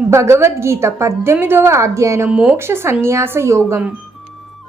భగవద్గీత పద్దెనిమిదవ అధ్యయనం మోక్ష సన్యాస యోగం.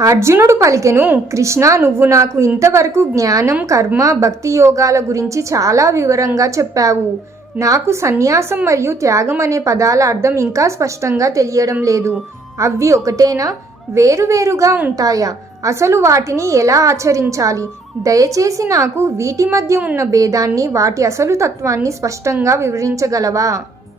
అర్జునుడు పలికెను కృష్ణ నువ్వు నాకు ఇంతవరకు జ్ఞానం కర్మ భక్తి యోగాల గురించి చాలా వివరంగా చెప్పావు. నాకు సన్యాసం మరియు త్యాగం అనే పదాల అర్థం ఇంకా స్పష్టంగా తెలియడం లేదు. అవి ఒకటేనా? వేరువేరుగా ఉంటాయా? అసలు వాటిని ఎలా ఆచరించాలి? దయచేసి నాకు వీటి మధ్య ఉన్న భేదాన్ని వాటి అసలు తత్వాన్ని స్పష్టంగా వివరించగలవా?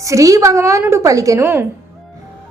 శ్రీ భగవానుడు పలికెను.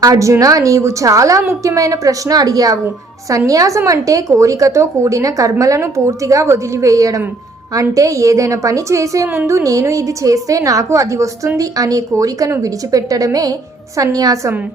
అర్జున నీవు చాలా ముఖ్యమైన ప్రశ్న అడిగావు. సన్యాసం అంటే కోరికతో కూడిన కర్మలను పూర్తిగా వదిలివేయడం. అంటే ఏదైనా పని చేసే ముందు నేను ఇది చేస్తే నాకు అది వస్తుంది అనే కోరికను విడిచిపెట్టడమే సన్యాసం.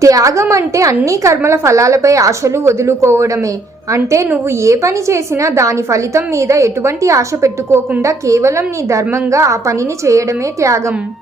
త్యాగం అంటే అన్ని కర్మల ఫలాలపై ఆశలు వదులుకోవడమే. అంటే నువ్వు ఏ పని చేసినా దాని ఫలితం మీద ఎటువంటి ఆశ పెట్టుకోకుండా కేవలం నీ ధర్మంగా ఆ పనిని చేయడమే త్యాగం.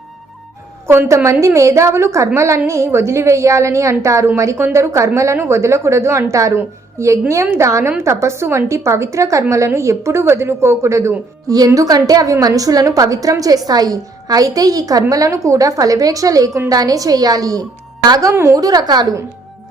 కొంతమంది మేధావులు కర్మలన్నీ వదిలివేయాలని అంటారు మరికొందరు కర్మలను వదలకూడదు అంటారు. యజ్ఞం దానం తపస్సు వంటి పవిత్ర కర్మలను ఎప్పుడు వదులుకోకూడదు. ఎందుకంటే అవి మనుషులను పవిత్రం చేస్తాయి. అయితే ఈ కర్మలను కూడా ఫలపేక్ష లేకుండానే చేయాలి. త్యాగం మూడు రకాలు.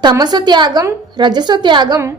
తమస త్యాగం రజస త్యాగం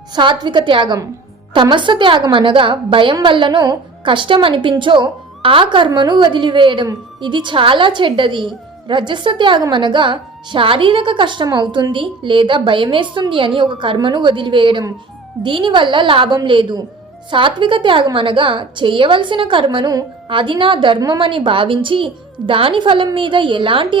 సాత్విక త్యాగం. తమస్స త్యాగం అనగా భయం వల్లనో కష్టం అనిపించో ఆ కర్మను వదిలివేయడం. ఇది చాలా చెడ్డది. రజస్వ త్యాగం అనగా శారీరక కష్టం అవుతుంది లేదా భయమేస్తుంది అని ఒక కర్మను వదిలివేయడం. దీనివల్ల లాభం లేదు. సాత్విక త్యాగం అనగా చేయవలసిన కర్మను అది నా ధర్మమని భావించి దాని ఫలం మీద ఎలాంటి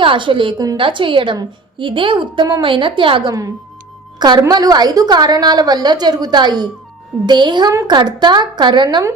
ఆశ లేకుండా చేయడం. ఇదే ఉత్తమమైన త్యాగం. కర్మలు ఐదు కారణాల వల్ల జరుగుతాయి. దేహం కర్త కరణం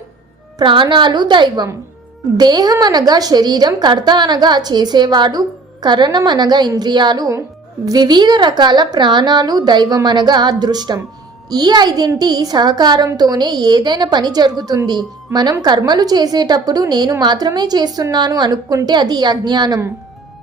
ప్రాణాలు దైవం. దేహం అనగా శరీరం కర్త అనగా చేసేవాడు కరణం అనగా ఇంద్రియాలు వివిధ రకాల ప్రాణాలు దైవం అనగా అదృష్టం. ఈ ఐదింటి సహకారంతోనే ఏదైనా పని జరుగుతుంది. మనం కర్మలు చేసేటప్పుడు నేను మాత్రమే చేస్తున్నాను అనుకుంటే అది అజ్ఞానం.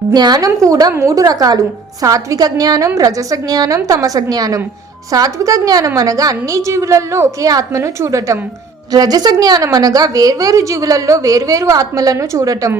జ్ఞానం కూడా మూడు రకాలు. సాత్విక జ్ఞానం రజస జ్ఞానం తమస జ్ఞానం. సాత్విక జ్ఞానం అనగా అన్ని జీవులలో ఒకే ఆత్మను చూడటం. రజస జ్ఞానం అనగా వేర్వేరు జీవులలో వేర్వేరు ఆత్మలను చూడటం.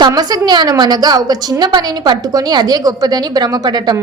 తమస జ్ఞానం అనగా ఒక చిన్న పనిని పట్టుకొని అదే గొప్పదని భ్రమపడటం.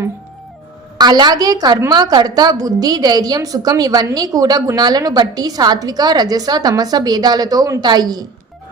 అలాగే కర్మ కర్త బుద్ధి ధైర్యం సుఖం ఇవన్నీ కూడా గుణాలను బట్టి సాత్విక రజస తమస భేదాలతో ఉంటాయి.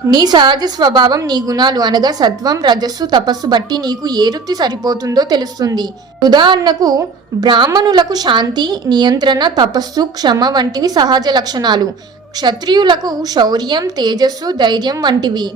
నీ సహజ స్వభావం నీ గుణాలు అనగా సత్వం రజస్సు తపస్సు బట్టి నీకు ఏ వృత్తి సరిపోతుందో తెలుస్తుంది. ఉదాహరణకు బ్రాహ్మణులకు శాంతి నియంత్రణ తపస్సు క్షమ వంటివి సహజ లక్షణాలు. క్షత్రియులకు శౌర్యం తేజస్సు ధైర్యం వంటివి.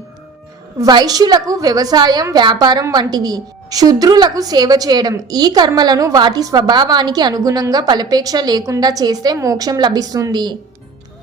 వైశ్యులకు వ్యవసాయం వ్యాపారం వంటివి. శుద్రులకు సేవ చేయడం. ఈ కర్మలను వాటి స్వభావానికి అనుగుణంగా ఫలపేక్ష లేకుండా చేస్తే మోక్షం లభిస్తుంది.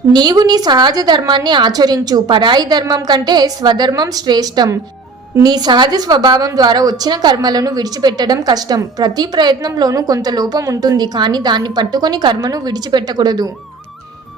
నీవు నీ సహజ ధర్మాన్ని ఆచరించు. పరాయి ధర్మం కంటే స్వధర్మం శ్రేష్టం. నీ సహజ స్వభావం ద్వారా వచ్చిన కర్మలను విడిచిపెట్టడం కష్టం. ప్రతి ప్రయత్నంలోనూ కొంత లోపం ఉంటుంది. కానీ దాన్ని పట్టుకొని కర్మను విడిచిపెట్టకూడదు.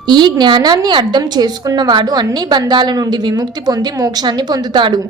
ఈ జ్ఞానాన్ని అర్థం చేసుకున్నవాడు అన్ని బంధాల నుండి విముక్తి పొంది మోక్షాన్ని పొందుతాడు.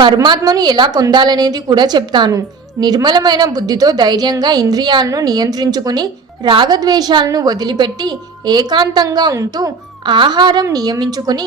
పరమాత్మను ఎలా పొందాలనేది కూడా చెప్తాను. నిర్మలమైన బుద్ధితో ధైర్యంగా ఇంద్రియాలను నియంత్రించుకుని రాగద్వేషాలను వదిలిపెట్టి ఏకాంతంగా ఉంటూ ఆహారం నియమించుకుని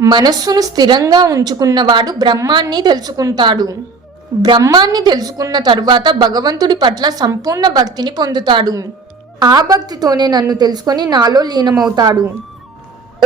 మనస్సును స్థిరంగా ఉంచుకున్నవాడు బ్రహ్మాన్ని తెలుసుకుంటాడు. బ్రహ్మాన్ని తెలుసుకున్న తరువాత భగవంతుడి పట్ల సంపూర్ణ భక్తిని పొందుతాడు. ఆ భక్తితోనే నన్ను తెలుసుకొని నాలో లీనమవుతాడు.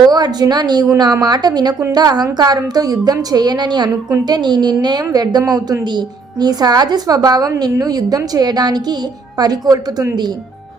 ఓ అర్జున నీవు నా మాట వినకుండా అహంకారంతో యుద్ధం చేయనని అనుకుంటే నీ నిర్ణయం వ్యర్థమవుతుంది. నీ సహజ స్వభావం నిన్ను యుద్ధం చేయడానికి పరికొల్పుతుంది.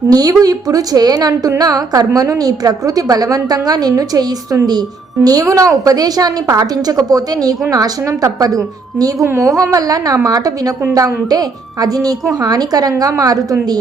నీవు ఇప్పుడు చేయనంటున్న కర్మను నీ ప్రకృతి బలవంతంగా నిన్ను చేయిస్తుంది. నీవు నా ఉపదేశాన్ని పాటించకపోతే నీకు నాశనం తప్పదు. నీవు మోహం వల్ల నా మాట వినకుండా ఉంటే అది నీకు హానికరంగా మారుతుంది.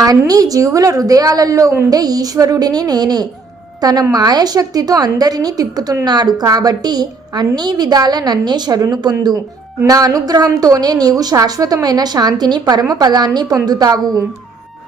అన్ని జీవుల హృదయాలలో ఉండే ఈశ్వరుడిని నేనే. తన మాయశక్తితో అందరినీ తిప్పుతున్నాడు కాబట్టి అన్ని విధాల నన్నే శరణు పొందు. నా అనుగ్రహంతోనే నీవు శాశ్వతమైన శాంతిని పరమపదాన్ని పొందుతావు.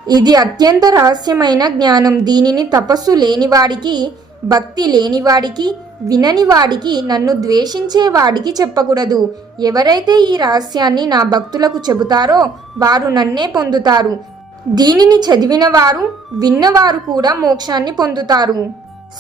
ఇది అత్యంత రహస్యమైన జ్ఞానం. దీనిని తపస్సు లేనివాడికి భక్తి లేనివాడికి విననివాడికి నన్ను ద్వేషించేవాడికి చెప్పకూడదు. ఎవరైతే ఈ రహస్యాన్ని నా భక్తులకు చెబుతారో వారు నన్నే పొందుతారు. దీనిని చదివిన వారు విన్నవారు కూడా మోక్షాన్ని పొందుతారు.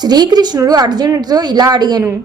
శ్రీకృష్ణుడు అర్జునుడితో ఇలా అడిగాను.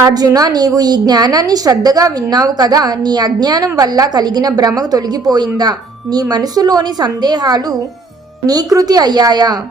అర్జున నీవు ఈ జ్ఞానాన్ని శ్రద్ధగా విన్నావు కదా నీ అజ్ఞానం వల్ల కలిగిన భ్రమ తొలగిపోయిందా? నీ మనసులోని సందేహాలు నీకృతి అయ్యాయా?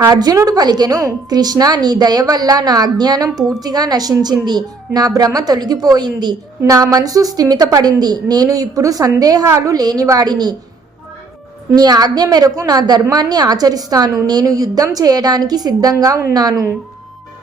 అర్జునుడు పలికెను కృష్ణ నీ దయ వల్ల నా అజ్ఞానం పూర్తిగా నశించింది నా భ్రమ తొలగిపోయింది నా మనసు స్థిమితపడింది నేను ఇప్పుడు సందేహాలు లేనివాడిని. నీ ఆజ్ఞ మేరకు నా ధర్మాన్ని ఆచరిస్తాను. నేను యుద్ధం చేయడానికి సిద్ధంగా ఉన్నాను.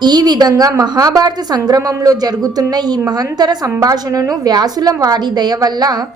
ఈ విధంగా మహాభారత సంగ్రమంలో జరుగుతున్న ఈ మహంతర సంభాషణను వ్యాసుల వారి దయ వల్ల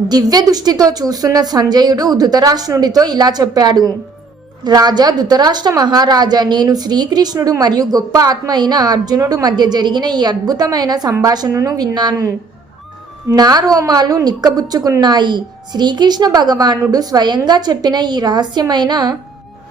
దివ్య దృష్టితో చూస్తున్న సంజయుడు ధృతరాష్ట్రుడితో ఇలా చెప్పాడు. రాజా ధృతరాష్ట్ర మహారాజా నేను శ్రీకృష్ణుడు మరియు గొప్ప ఆత్మ అయిన అర్జునుడు మధ్య జరిగిన ఈ అద్భుతమైన సంభాషణను విన్నాను. నా రోమాలు నిక్కబుచ్చుకున్నాయి. శ్రీకృష్ణ భగవానుడు స్వయంగా చెప్పిన ఈ రహస్యమైన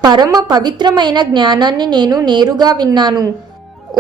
పరమ పవిత్రమైన జ్ఞానాన్ని నేను నేరుగా విన్నాను.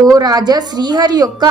ఓ రాజా శ్రీహరి యొక్క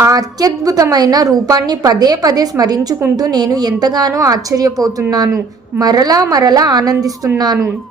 ఆ అత్యద్భుతమైన రూపాన్ని పదే పదే స్మరించుకుంటూ నేను ఎంతగానో ఆశ్చర్యపోతున్నాను. మరలా మరలా ఆనందిస్తున్నాను.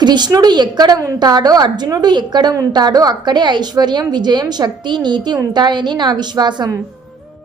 కృష్ణుడు ఎక్కడ ఉంటాడో అర్జునుడు ఎక్కడ ఉంటాడో అక్కడే ఐశ్వర్యం విజయం శక్తి నీతి ఉంటాయని నా విశ్వాసం.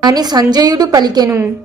అని సంజయుడు పలికెను.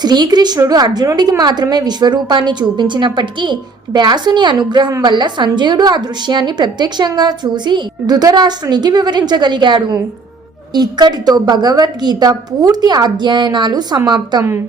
శ్రీకృష్ణుడు అర్జునుడికి మాత్రమే విశ్వరూపాన్ని చూపించినప్పటికీ వ్యాసుని అనుగ్రహం వల్ల సంజయుడు ఆ దృశ్యాన్ని ప్రత్యక్షంగా చూసి ధృతరాష్ట్రునికి వివరించగలిగాడు. ఇక్కడితో భగవద్గీత పూర్తి అధ్యయనాలు సమాప్తం.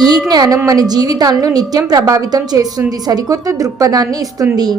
ఈ జ్ఞానం మన జీవితాలను నిత్యం ప్రభావితం చేస్తుంది సరికొత్త దృక్పథాన్ని ఇస్తుంది.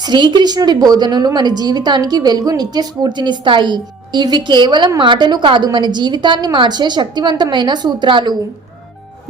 శ్రీకృష్ణుడి బోధనలు మన జీవితానికి వెలుగు నిత్య స్ఫూర్తినిస్తాయి ఇవి కేవలం మాటలు కాదు మన జీవితాన్ని మార్చే శక్తివంతమైన సూత్రాలు.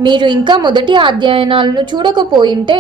మీరు ఇంకా మొదటి అధ్యయనాలను చూడకపోయింటే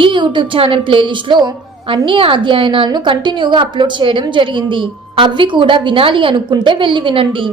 ఈ యూట్యూబ్ ఛానల్ ప్లేలిస్ట్లో అన్ని అధ్యయనాలను కంటిన్యూగా అప్లోడ్ చేయడం జరిగింది. అవి కూడా వినాలి అనుకుంటే వెళ్ళి వినండి.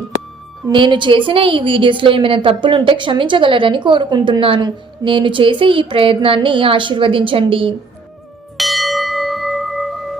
నేను చేసిన ఈ వీడియోస్లో ఏమైనా తప్పులుంటే క్షమించగలరని కోరుకుంటున్నాను. నేను చేసే ఈ ప్రయత్నాన్ని ఆశీర్వదించండి.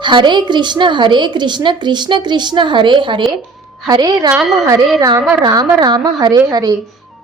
హరే కృష్ణ హరే కృష్ణ కృష్ణ కృష్ణ హరే హరే. హరే రామ హరే రామ రామ రామ హరే హరే.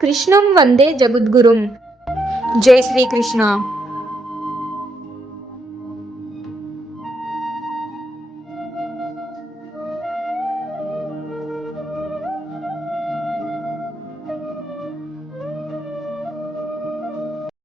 కృష్ణం వందే జగద్గురుం. జై శ్రీకృష్ణ